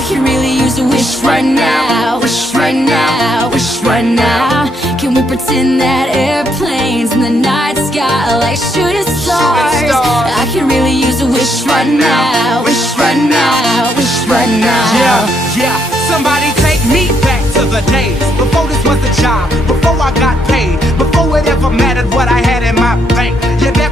I could really use a wish right now, wish right now, wish right now. Can we pretend that airplanes in the night sky like shooting stars? stars. I could really use a wish right now, wish right now, wish right now. Yeah, yeah. Somebody take me back to the days before this was a job, before I got paid, before it ever mattered what I had in my bank.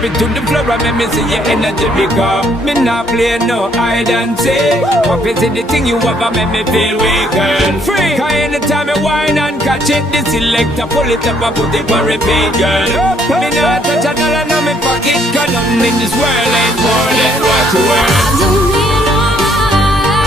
Jump into the floor and make me see your energy because me not play no hide and seek. What is it the thing you and make me feel weak, girl? Free. Cause anytime I whine and catch it, the selector pull it up and put it on repeat, girl. Me not touch a dollar in my pocket, cause nothing in this world ain't more than what you worth.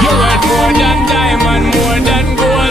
You worth more than diamond, more than gold.